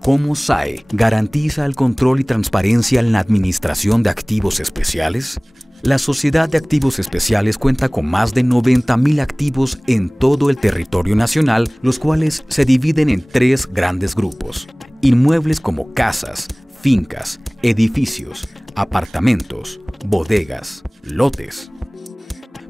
cómo SAE garantiza el control y transparencia en la administración de activos especiales? La Sociedad de Activos Especiales cuenta con más de 90.000 activos en todo el territorio nacional, los cuales se dividen en tres grandes grupos. Inmuebles como casas, fincas, edificios, apartamentos, bodegas, lotes.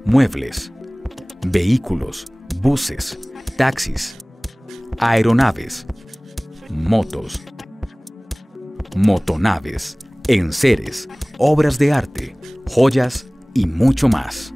Muebles, vehículos, buses, taxis, aeronaves, motos, motonaves, enseres, obras de arte, joyas y mucho más.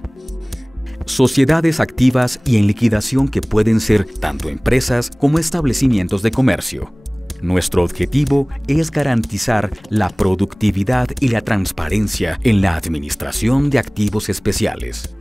Sociedades activas y en liquidación que pueden ser tanto empresas como establecimientos de comercio. Nuestro objetivo es garantizar la productividad y la transparencia en la administración de activos especiales.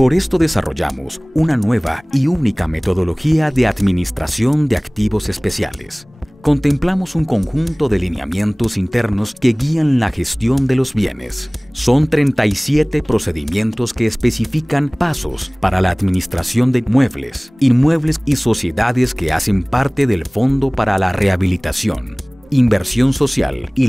Por esto desarrollamos una nueva y única metodología de administración de activos especiales. Contemplamos un conjunto de lineamientos internos que guían la gestión de los bienes. Son 37 procedimientos que especifican pasos para la administración de muebles, inmuebles y sociedades que hacen parte del Fondo para la Rehabilitación, Inversión Social y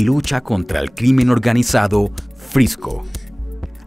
Lucha contra el Crimen Organizado, Frisco.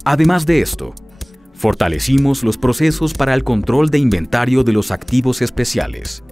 Además de esto, Fortalecimos los procesos para el control de inventario de los activos especiales.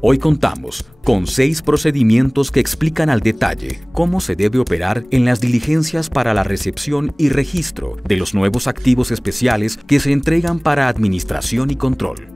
Hoy contamos con seis procedimientos que explican al detalle cómo se debe operar en las diligencias para la recepción y registro de los nuevos activos especiales que se entregan para administración y control.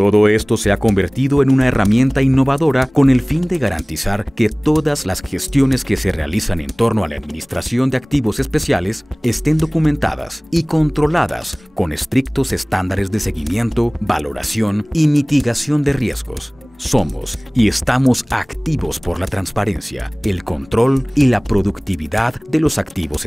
Todo esto se ha convertido en una herramienta innovadora con el fin de garantizar que todas las gestiones que se realizan en torno a la administración de activos especiales estén documentadas y controladas con estrictos estándares de seguimiento, valoración y mitigación de riesgos. Somos y estamos activos por la transparencia, el control y la productividad de los activos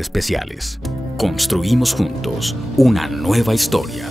especiales. Construimos juntos una nueva historia.